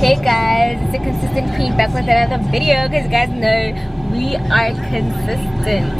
Hey guys, it's a consistent queen back with another video because you guys know we are consistent.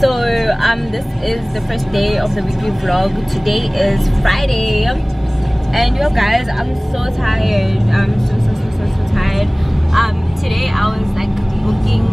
So um this is the first day of the weekly vlog. Today is Friday and yo guys I'm so tired. I'm so so so so so tired. Um today I was like booking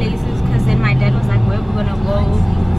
places because then my dad was like where we're gonna go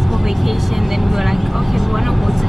for vacation then we were like okay we wanna go to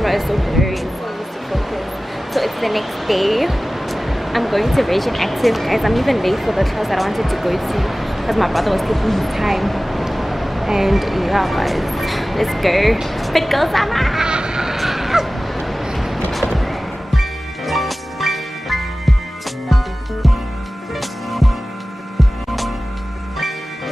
camera is so blurry. It's so it's the next day. I'm going to Virgin Active, guys. I'm even late for the class that I wanted to go to because my brother was taking his time. And yeah, guys, let's go. Fit girl summer.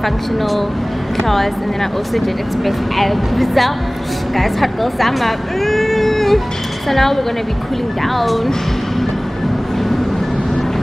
Functional class and then I also did express abs. Guys, hot girl summer. Mm. So now we're gonna be cooling down.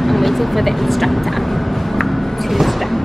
I'm waiting for the instructor to instruct.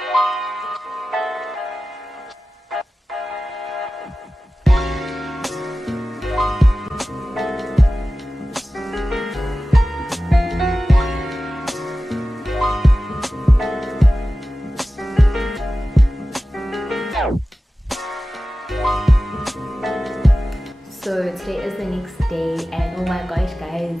Today is the next day and oh my gosh guys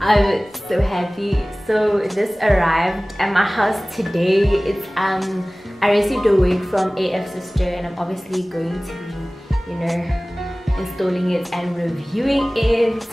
I'm so happy. So this arrived at my house today. It's um I received a wig from AF sister and I'm obviously going to be you know installing it and reviewing it.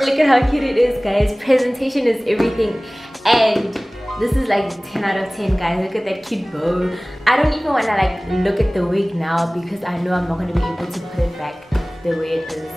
Look at how cute it is guys. Presentation is everything. And this is like 10 out of 10 guys. Look at that cute bow. I don't even want to like look at the wig now because i know i'm not going to be able to put it back the way it is.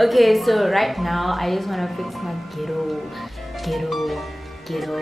Okay so right now i just want to fix my ghetto ghetto ghetto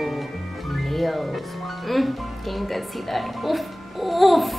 nails. Mm, can you guys see that? Oof oof.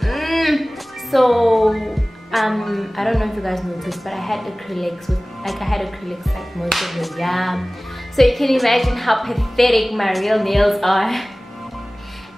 Mm. so um i don't know if you guys noticed but i had acrylics with like i had acrylics like most of the year. So you can imagine how pathetic my real nails are.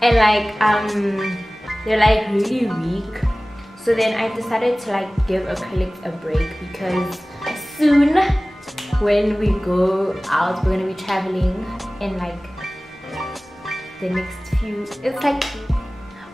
And like um they're like really weak. So then i decided to like give acrylics a break because soon when we go out we're gonna be traveling in like the next few it's like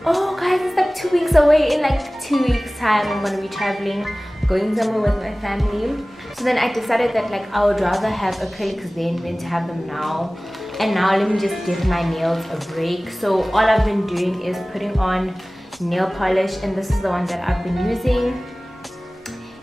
oh guys it's like two weeks away. In like two weeks time i'm gonna be traveling going somewhere with my family. So then i decided that like i would rather have acrylics then than to have them now. And now let me just give my nails a break. So all I've been doing is putting on nail polish and this is the one that I've been using.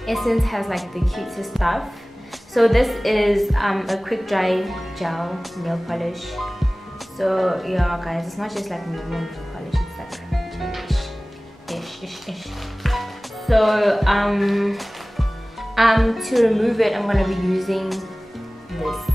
Essence has like the cutest stuff. So this is um, a quick dry gel nail polish. So yeah guys it's not just like normal nail polish ish ish ish so um um to remove it i'm gonna be using this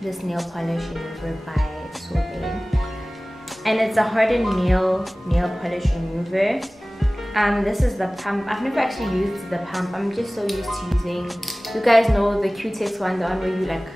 this nail polish remover by Sorbet. And it's a hardened nail nail polish remover. Um this is the pump. I've never actually used the pump. I'm just so used to using you guys know the q-tips one the one where you like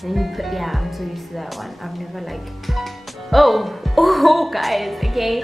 then you put yeah i'm so used to that one. I've never like oh oh guys okay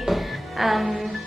um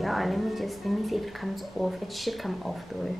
yeah let me just let me see if it comes off it should come off though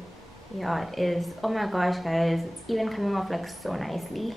yeah it is oh my gosh guys it's even coming off like so nicely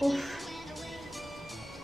Oof.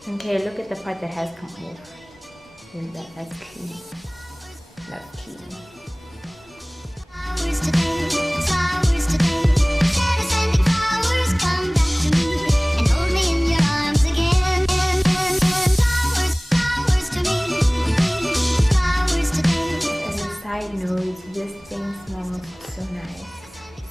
Okay, look at the part that has come off. That, that's clean. That's clean.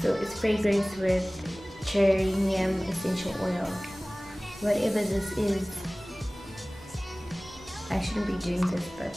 So it's fragrance with cherry geranium essential oil. Whatever this is I shouldn't be doing this but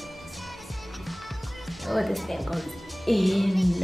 oh this thing goes in.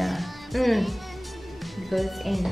Mm. it goes in.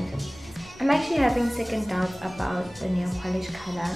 I'm actually having second doubts about the nail polish color.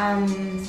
Um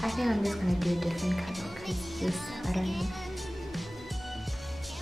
I think I'm just gonna do a different color because this I don't know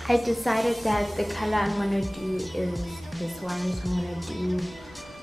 I decided that the color I'm gonna do is this one so I'm gonna do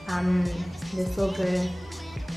um, the silver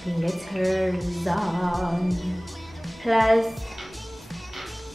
glitters on. Plus,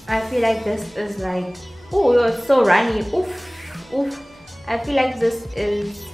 I feel like this is like, oh, it's so runny. Oof, oof. I feel like this is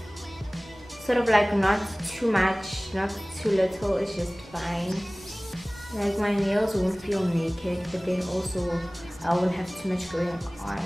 sort of like not too much, not too little. It's just fine. Like my nails won't feel naked, but then also I won't have too much going on.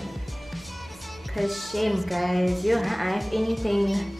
Cause shame, guys. You have anything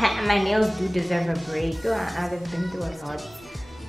my nails do deserve a break. Oh, I've been through a lot.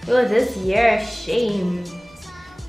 Oh, this year, shame.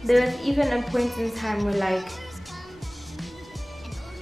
There was even a point in time where like,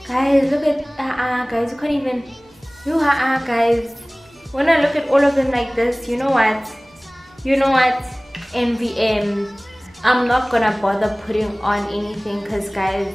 guys, look at, uh, uh guys, you can't even, you uh, uh, guys. When I look at all of them like this, you know what? You know what? MVM. I'm not gonna bother putting on anything because guys,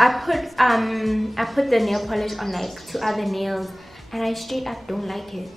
I put um I put the nail polish on like two other nails and I straight up don't like it.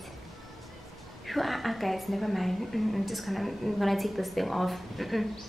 Who uh, uh, guys, never mind. I'm just gonna I'm gonna take this thing off. Having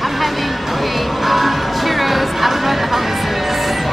I'm having a uh, churros. I don't know what the hell this is.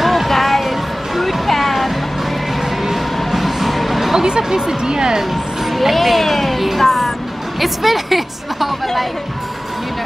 Oh guys, food fam. Oh, these are quesadillas. Yes. yes. Um, it's finished though, but like you know,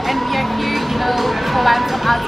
and we are here, you know, for one from like.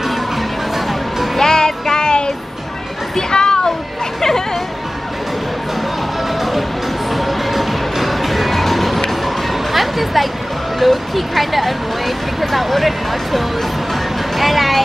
Yes, guys. See out. I'm just like low-key kind of annoyed because I ordered nachos and I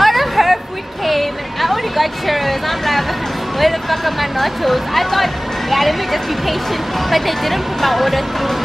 all of her food came and I only got churros. I'm like, where the fuck are my nachos? I thought, yeah, let me just be patient, but they didn't put my order through,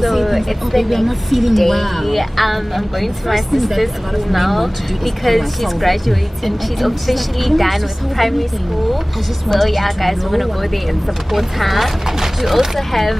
so it's the next day. Well. Um, I'm going to my sister's school now because she's graduating. She's officially done with primary school. So yeah, guys, we're gonna go there and support her. We also have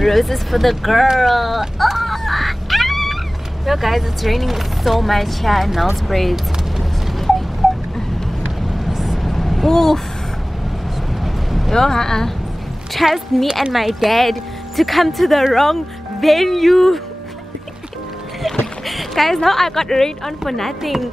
roses for the girl. Oh, ah! Yo, guys, it's raining so much here in Nelspruit. Oof. Yo, uh -uh. Trust me and my dad to come to the wrong venue. Guys, now I got rain on for nothing.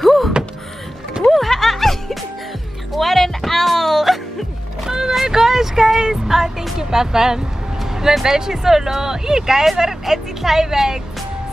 Whew. Whew. what an owl. oh my gosh, guys. Oh, thank you, Papa. My battery is so low. Hey, guys, what an anti-climax.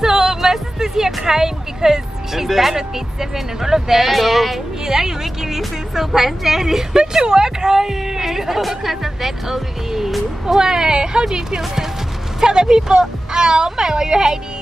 So, my sister's here crying because she's then- done with grade 7 and all of that. Hello. You know you're making me feel so pathetic. But you were crying. Because of that only. Why? How do you feel, sis? Tell the people, oh my, why are you hiding?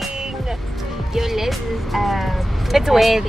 Your legs is um. It's wet.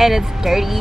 And it's dirty.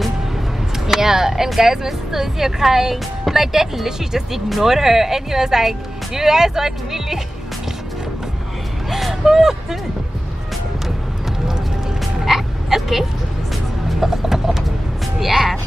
Yeah, and guys, my sister was here crying. My dad literally just ignored her and he was like, You guys want milk? Ah, okay. yeah.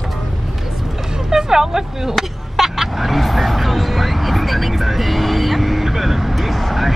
What's wrong with you? I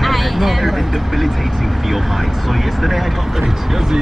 I no, am- debilitating for your height. So yesterday I it.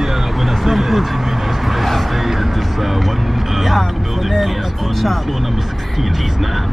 Uh, when I you it's supposed to stay at this one Yeah, building on floor number 16. Jeez, nah.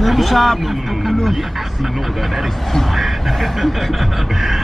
Film sharp, No, no, no, no, no. Yes, no, that, that is too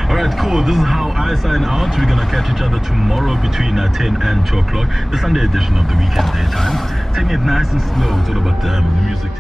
Alright, cool. This is how I sign out. We're going to catch each other tomorrow between uh, 10 and 2 o'clock, the Sunday edition of the weekend daytime. Taking it nice and slow. It's all about um, music.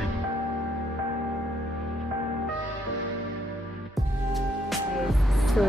So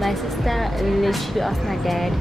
my sister literally asked my dad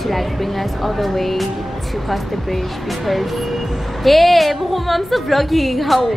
to like bring us all the way to cross the bridge because hey I'm still vlogging how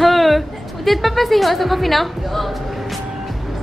Huh. Did Papa say he wants a coffee now?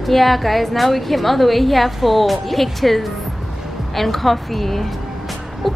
Yeah guys, now we came all the way here for pictures and coffee. Oop.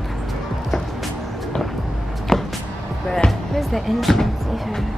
Where's the entrance even?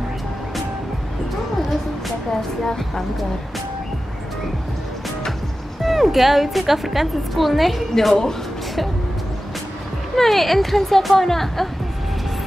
Like a Slav. Hmm, girl, you take Afrikaans in school, ne? No. My entrance corner. Oh.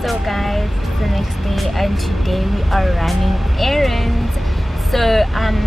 So guys, it's the next day and today we are running errands. So um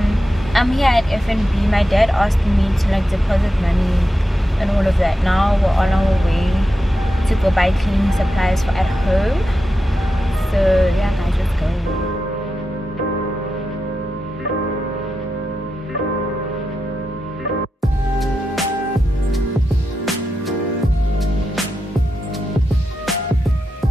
I'm here at FNB. My dad asked me to like deposit money and all of that. Now we're on our way to go buy cleaning supplies for at home. So yeah guys, let's go.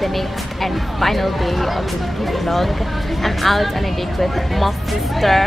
The next and final day of this vlog. I'm out on a date with my sister.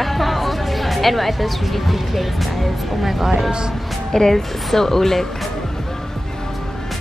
And we're at this really cool place guys. Oh my gosh. It is so Oleg.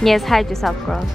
Yes, hide yourself girl.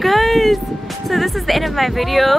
guys. So this is the end of my video.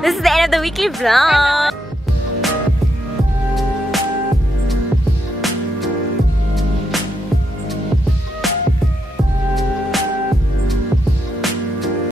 This is the end of the weekly vlog